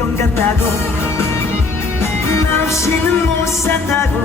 똥 같다고. 나 없이는 못 산다고.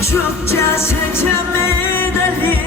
죽자 살자 매달리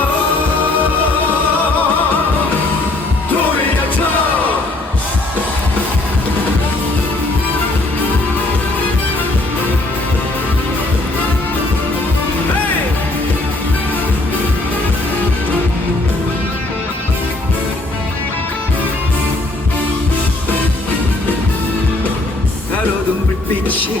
없이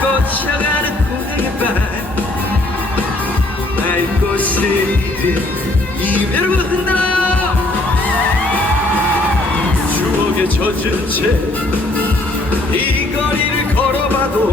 꽂혀가는 오늘의 밤 나의 꽃을 이별로 흔들어요. 추억에 젖은 채 이 거리를 걸어봐도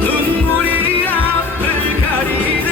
눈물이 앞을 가리네.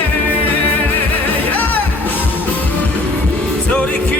예! yeah!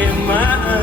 생일만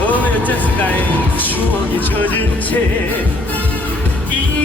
어메어째스가의 추억이 젖은 채이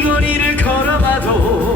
거리를 걸어봐도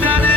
that is